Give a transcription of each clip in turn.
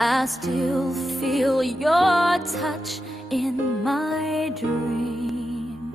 I still feel your touch in my dream.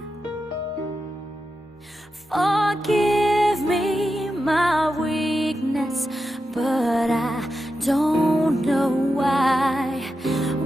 Forgive me my weakness, but I don't know why.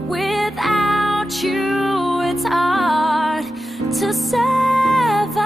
Without you, it's hard to survive.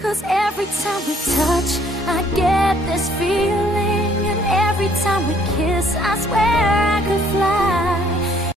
Cause every time we touch,